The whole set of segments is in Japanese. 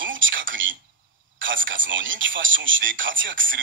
その近くに数々の人気ファッション誌で活躍する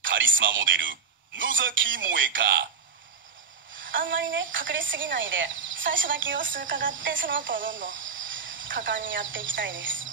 カリスマモデル野崎萌香あんまりね隠れすぎないで最初だけ様子伺ってその後はどんどん果敢にやっていきたいです。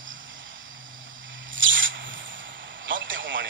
待ってほんまに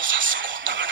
う早速おったかな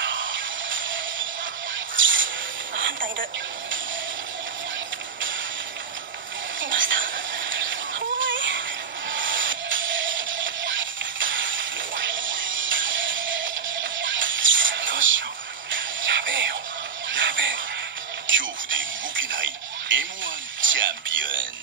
あハンターいるいました怖いどうしようやべえよやべえ恐怖で動けない m 1チャンピオン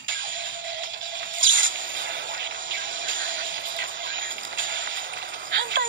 ハンタ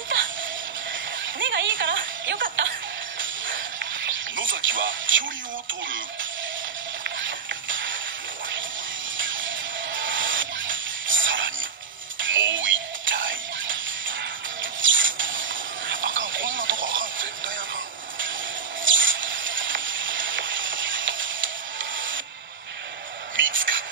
ーいた目がいいからよかった。野崎は距離を取る。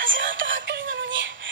始まったばっかりなのに。